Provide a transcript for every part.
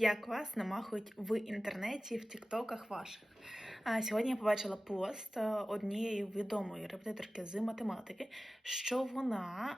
Як вас намахують в інтернеті, в тіктоках ваших. А сьогодні я побачила пост е, однієї відомої репетиторки з математики, що вона,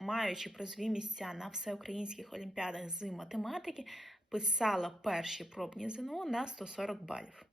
маючи призові місця на всеукраїнських олімпіадах з математики, писала перші пробні ЗНО на 140 балів.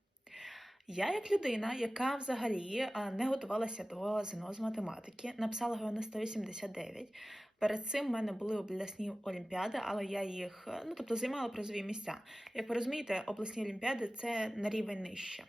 Я, як людина, яка взагалі не готувалася до ЗНО з математики, написала його на 189. Перед цим в мене були обласні олімпіади, але я їх е, ну тобто займала призові місця. Як ви розумієте, обласні олімпіади це на рівень нижче.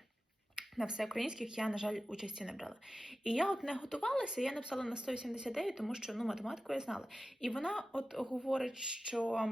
На всеукраїнських я, на жаль, участі не брала. І я от не готувалася, я написала на 189, тому що ну, математику я знала. І вона от говорить, що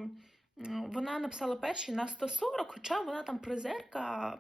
вона написала перші на 140, хоча вона там призерка.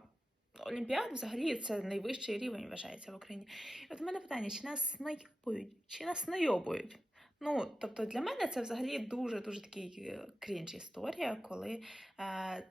Олімпіад взагалі це найвищий рівень вважається в Україні. І от у мене питання: чи нас найобують, чи нас найобують? Ну, тобто для мене це взагалі дуже дуже такий е, крінж історія, коли е,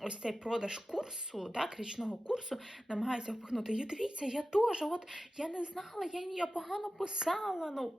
ось цей продаж курсу, так, річного курсу, намагаються впихнути. І дивіться, я теж, от я не знала, я, я погано писала. Ну,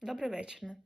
добрий вечір.